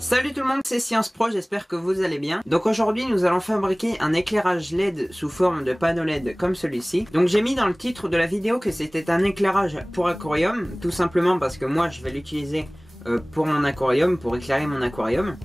Salut tout le monde, c'est Science Pro, j'espère que vous allez bien. Donc aujourd'hui nous allons fabriquer un éclairage LED sous forme de panneau LED comme celui-ci. Donc j'ai mis dans le titre de la vidéo que c'était un éclairage pour aquarium, tout simplement parce que moi je vais l'utiliser euh, pour mon aquarium, pour éclairer mon aquarium.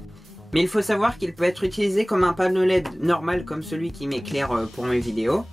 Mais il faut savoir qu'il peut être utilisé comme un panneau LED normal comme celui qui m'éclaire euh, pour mes vidéos.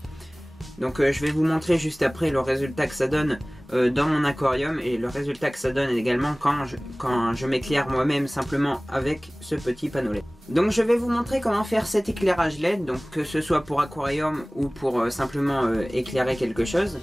Donc euh, je vais vous montrer juste après le résultat que ça donne dans mon aquarium et le résultat que ça donne également quand je, m'éclaire moi-même simplement avec ce petit panneau LED. Donc je vais vous montrer comment faire cet éclairage LED, que ce soit pour aquarium ou pour euh, simplement éclairer quelque chose.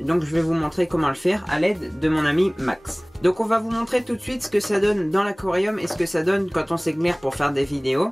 donc je vais vous montrer comment le faire à l'aide de mon ami Max. Donc on va vous montrer tout de suite ce que ça donne dans l'aquarium et ce que ça donne quand on s'éclaire pour faire des vidéos.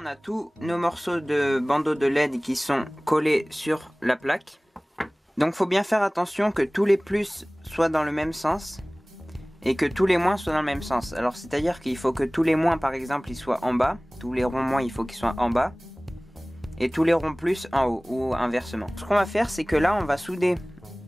On a tous nos morceaux de bandeau de LED qui sont collés sur la plaque. Donc faut bien faire attention que tous les plus soient dans le même sens et que tous les moins soient dans le même sens. Alors c'est à dire qu'il faut que tous les moins par exemple ils soient en bas, tous les ronds moins il faut qu'ils soient en bas et tous les ronds plus en haut ou inversement. Ce qu'on va faire c'est que là on va souder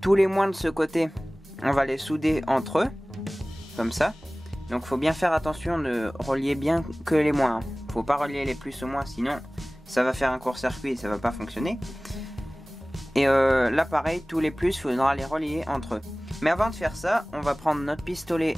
tous les moins de ce côté, on va les souder entre eux comme ça. Donc faut bien faire attention de relier bien que les moins. Faut pas relier les plus ou moins, sinon ça va faire un court-circuit et ça va pas fonctionner. Et euh, là pareil, tous les plus, faudra les relier entre eux. Mais avant de faire ça, on va prendre notre pistolet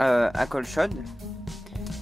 euh, à colle chaude.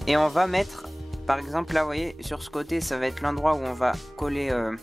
Et on va mettre, par exemple là vous voyez, sur ce côté ça va être l'endroit où on va coller, euh,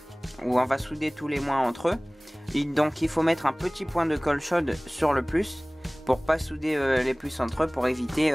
où on va souder tous les moins entre eux. Donc il faut mettre un petit point de colle chaude sur le plus pour pas souder les plus entre eux pour éviter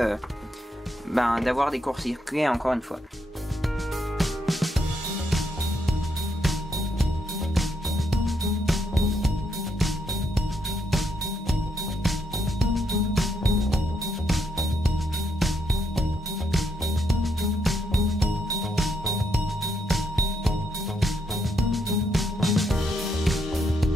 ben, d'avoir des courts-circuits encore une fois.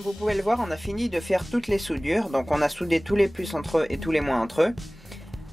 Vous pouvez le voir, on a fini de faire toutes les soudures. Donc on a soudé tous les plus entre eux et tous les moins entre eux.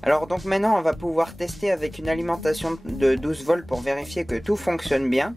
Alors donc maintenant on va pouvoir tester avec une alimentation de 12 volts pour vérifier que tout fonctionne bien.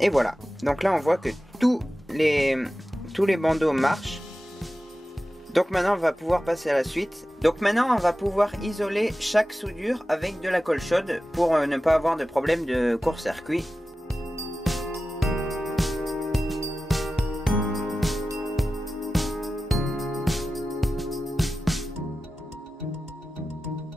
Et voilà. Donc là on voit que tous les, tous les bandeaux marchent. Donc maintenant on va pouvoir passer à la suite. Donc maintenant on va pouvoir isoler chaque soudure avec de la colle chaude pour euh, ne pas avoir de problème de court-circuit.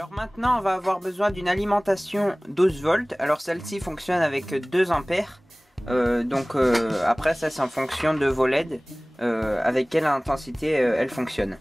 Alors maintenant, on va avoir besoin d'une alimentation 12 volts. Alors celle-ci fonctionne avec 2 ampères. Euh, donc euh, après ça c'est en fonction de vos LED euh, avec quelle intensité elle fonctionne.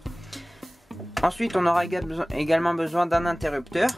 Ensuite on aura également besoin d'un interrupteur.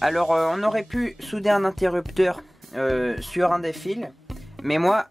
Alors on aurait pu souder un interrupteur sur un des fils. Mais moi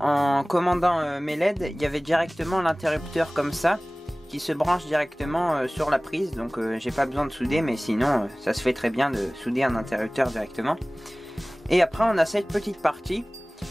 en commandant mes LED il y avait directement l'interrupteur comme ça se branche directement euh, sur la prise. Donc euh, j'ai pas besoin de souder mais sinon euh, ça se fait très bien de souder un interrupteur directement. Et après on a cette petite partie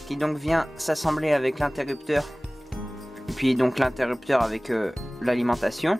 qui donc vient s'assembler avec l'interrupteur. Puis donc l'interrupteur avec l'alimentation.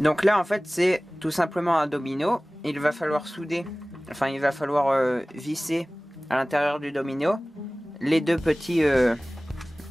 Donc là en fait c'est tout simplement un domino. Il va falloir souder enfin il va falloir visser à l'intérieur du domino les deux petits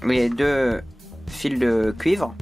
les deux fils de cuivre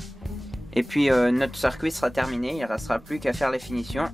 et puis euh, notre circuit sera terminé, il ne restera plus qu'à faire les finitions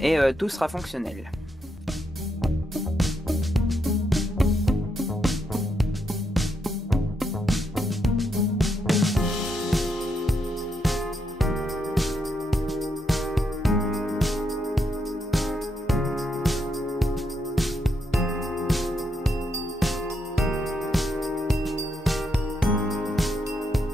et euh, tout sera fonctionnel.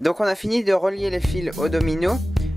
Donc on a fini de relier les fils au domino.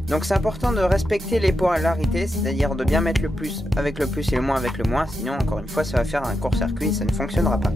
Donc c'est important de respecter les polarités, c'est-à-dire de bien mettre le plus avec le plus et le moins avec le moins, sinon encore une fois ça va faire un court-circuit, ça ne fonctionnera pas.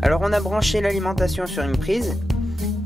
Alors on a branché l'alimentation sur une prise,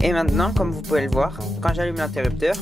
et maintenant comme vous pouvez le voir, quand j'allume l'interrupteur,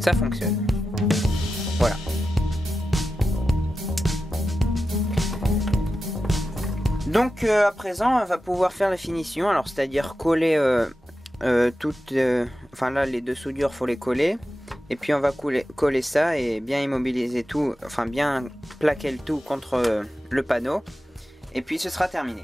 ça fonctionne. Voilà. Donc euh, à présent on va pouvoir faire les finitions, alors c'est-à-dire coller... Euh, euh, toutes, euh, enfin là les deux soudures faut les coller et puis on va coller, ça et bien immobiliser tout, enfin bien plaquer le tout contre euh, le panneau et puis ce sera terminé.